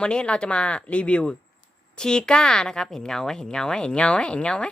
วันนี้เราจะมารีวิวทีก้านะครับ เห็นเงาไหมเห็นเงาไหมเห็นเงาไหมเห็นเงาไหม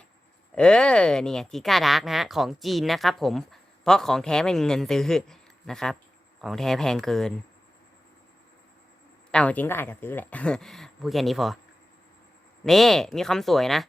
เออนี่ไงทีก้าดาร์กนะฮะของจีนนะครับ ผม เพราะของแท้ไม่มีเงินซื้อนะครับ ของแท้แพงเกินแต่จริงก็อาจจะซื้อแหละพูดแค่นี้พอนี่มีความสวยนะ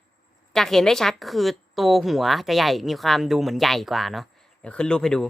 จากเห็นได้ชัดก็คือตัวหัวจะใหญ่มีความดูเหมือนใหญ่กว่าเนาะเดี๋ยวขึ้นรูปให้ดู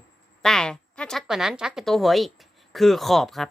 แต่ถ้าชัดกว่านั้นชัดกว่าตัวหัวอีกคือขอบครับ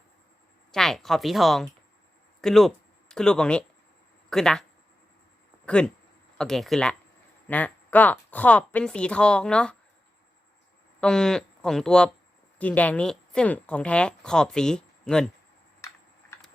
ใช่ขอบสีทอง ขึ้นรูป ขึ้นรูปตรงนี้ ขึ้นนะ ขึ้น โอเค ขึ้นละ นะ ก็ขอบเป็นสีทองเนาะ ตรงของตัวจีนแดงนี้ ซึ่งของแท้ขอบสีเงิน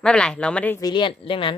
ไม่เป็นไร เราไม่ได้ซีเรียสเรื่องนั้น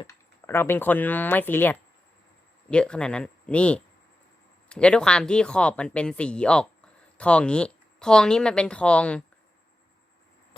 เราเป็นคนไม่ซีเรียสเยอะขนาดนั้น นี่ แล้วด้วยความที่ขอบมันเป็นสีออกทองนี้ ทองนี้มันเป็นทอง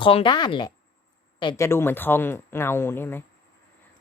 ทองด้านแหละ แต่จะดูเหมือนทองเงาเนี่ยไหม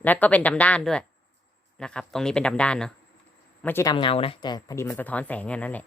แล้วก็เป็นดำด้านด้วยนะครับ ตรงนี้เป็นดำด้านเนาะไม่ใช่ดำเงานะ แต่พอดีมันสะท้อนแสงแค่นั้นแหละ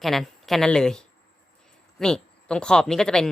แค่นั้น แค่นั้นเลย นี่ ตรงขอบนี้ก็จะเป็น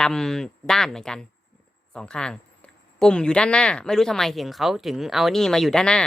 ดำด้านเหมือนกันสองข้าง ปุ่มอยู่ด้านหน้า ไม่รู้ทำไมถึงเขาถึงเอานี่มาอยู่ด้านหน้า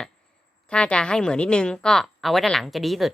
ถ้าจะให้เหมือนนิดนึงก็เอาไว้ด้านหลังจะดีที่สุด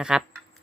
นะครับ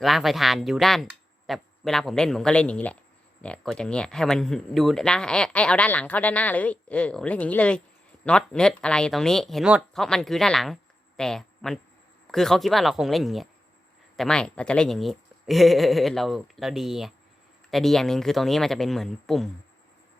รางไฟทานอยู่ด้าน แต่เวลาผมเล่นผมก็เล่นอย่างนี้แหละ เนี่ยกดอย่างเงี้ยให้มันดูด้านไอไอเอาด้านหลังเข้าด้านหน้าเลยเออผมเล่นอย่างนี้เลยน็อตเนิร์ดอะไรตรงนี้เห็นหมด เพราะมันคือด้านหลัง แต่มันคือเขาคิดว่าเราคงเล่นอย่างเงี้ยแต่ไม่เราจะเล่นอย่างนี้เราเราดีไงแต่ดีอย่างหนึ่งคือตรงนี้มันจะเป็นเหมือนปุ่ม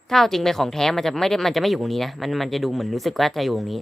ถ้าเอาจริงเป็นของแท้มันจะไม่ได้มันจะไม่อยู่ตรงนี้นะมันมันจะดูเหมือนรู้สึกว่าจะอยู่ตรงนี้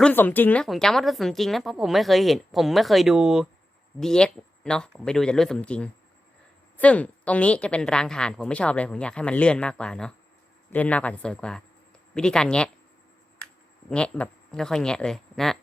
รุ่นสมจริงนะผมจำว่ารุ่นสมจริงนะเพราะผมไม่เคยเห็น ผมไม่เคยดู DX เนาะผมไปดูแต่รุ่นสมจริง ซึ่งตรงนี้จะเป็นรางฐานผมไม่ชอบเลย ผมอยากให้มันเลื่อนมากกว่าเนาะเลื่อนมากกว่าจะสวยกว่า วิธีการแงะ แงะแบบค่อยๆแงะเลยนะ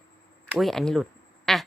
อุ้ยอันนี้หลุดอะ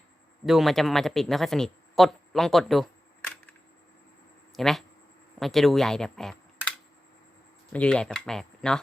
ดูมันจะมันจะปิดไม่ค่อยสนิท กดลองกดดู เห็นไหมมันจะดูใหญ่แปลกมันดูใหญ่แปลกเนาะ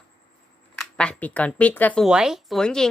ไปปิดก่อนปิดจะสวย สวยจริง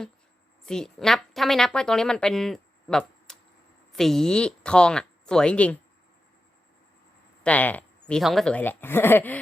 สีนับถ้าไม่นับว่าตรงนี้มันเป็นแบบสีทองอะ่ะ สวยจริง แต่สีท้องก็สวยแหละ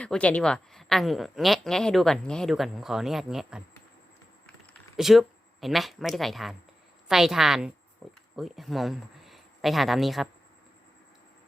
โอเคนี่พออะแงะแงะให้ดูก่อนแงะให้ดูก่อนผมขออนุญาตแงะก่อนชึบเห็นไหมไม่ได้ใส่ทาน ใส่ทานอุ้ยมองใส่ทานตามนี้ครับ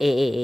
A A A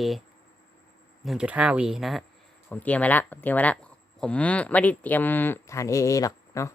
หนึ่งจุดห้าวีนะฮะผมเตรียมไว้ละเตรียมไว้ละผมไม่ได้เตรียมฐาน A A หรอกเนาะ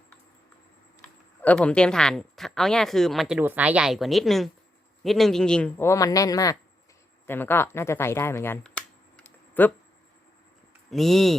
เออผมเตรียมฐาน เอาง่ายคือมันจะดูดสายใหญ่กว่านิดนึง นิดนึงจริงๆเพราะว่ามันแน่นมาก แต่มันก็น่าจะใส่ได้เหมือนกัน ปึ๊บ นี่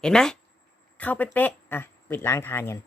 เห็นไหม เข้าไปเป๊ะๆอะ ปิดล้างทานกัน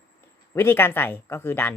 วิธีการใส่ก็คือดัน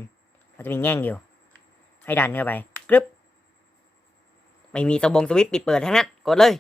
เขาจะมีแง่งอยู่ ให้ดันเข้าไปกรึบ ไม่มีสบงสวิตช์ปิดเปิดทั้งนั้น กดเลย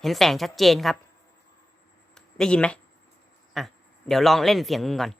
เห็นแสงชัดเจนครับ ได้ยินไหมอะ เดี๋ยวลองเล่นเสียงก่อน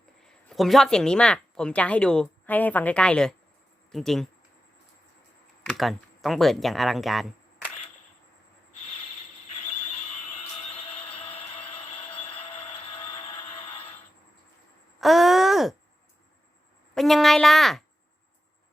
ผมชอบเสียงนี้มาก ผมจะให้ดูให้ให้ฟังใกล้ๆเลย จริงๆอีกก่อน ต้องเปิดอย่างอลังการ เออ เป็นยังไงล่ะ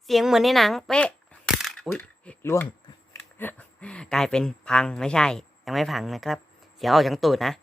เสียงเหมือนในหนัง เป๊ะ อุ๊ยล่วง กลายเป็นพังไม่ใช่ ยังไม่พังนะครับ เสียงออกจากตูดนะ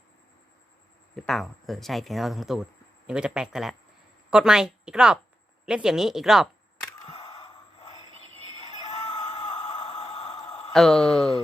หรือเปล่า เออ ใช่ เสียงเราทั้งตูดนี่ก็จะแป๊กกันแล้วกดใหม่อีกรอบ เล่นเสียงนี้อีกรอบ เออ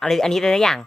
อะไรอันนี้แต่ละอย่าง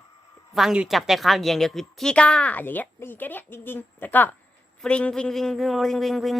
ฟังอยู่จับใจความอย่างเดียวคือที่ก้าอย่างเงี้ยดีแค่เนี้ยจริง ๆ แล้วก็ฟริงฟริงฟริงฟริงฟริงฟริงฟริง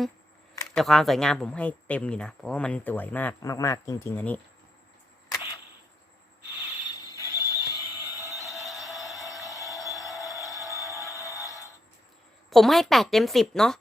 แต่ความสวยงามผมให้เต็มอยู่นะ เพราะว่ามันสวยมากมากๆจริง ๆ อันนี้ผมให้แปดเต็มสิบเนาะ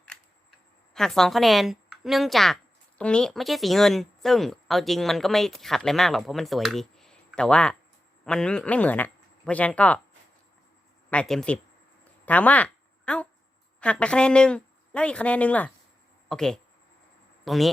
หักสองคะแนน เนื่องจากตรงนี้ไม่ใช่สีเงิน ซึ่งเอาจริงมันก็ไม่ขัดอะไรมากหรอกเพราะมันสวยดี แต่ว่ามันไม่เหมือนอะเพราะฉะนั้นก็แปดเต็มสิบถามว่า เอ้าหักไปคะแนนหนึ่งแล้วอีกคะแนนหนึ่งล่ะ โอเค ตรงนี้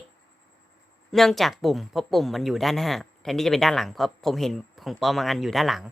เนื่องจากปุ่มเพราะปุ่มมันอยู่ด้านหน้าแทนที่จะเป็นด้านหลังเพราะผมเห็นของปอมบางอันอยู่ด้านหลัง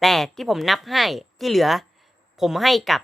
แต่ที่ผมนับให้ที่เหลือ ผมให้กับ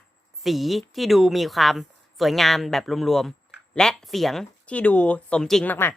สีที่ดูมีความสวยงามแบบรวมๆและเสียงที่ดูสมจริงมาก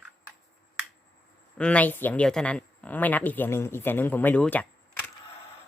ๆ ในเสียงเดียวเท่านั้น ไม่นับอีกเสียงหนึ่งอีกเสียงหนึ่งผมไม่รู้จัก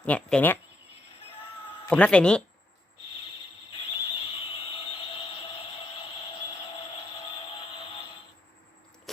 เนี่ยเสียงเนี้ย ผมนัดเสียงนี้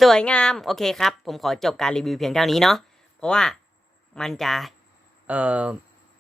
สวยงามโอเคครับ ผมขอจบการรีวิวเพียงเท่านี้เนาะเพราะว่ามันจะ เออ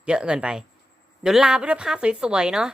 เยอะเกินไป เดี๋ยวลาไปด้วยภาพสวยๆเนาะ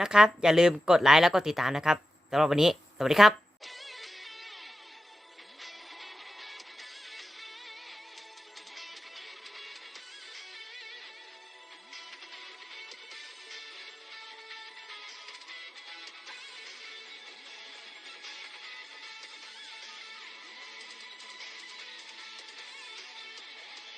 นะครับ อย่าลืมกดไลค์แล้วก็ติดตามนะครับสำหรับวันนี้ สวัสดีครับ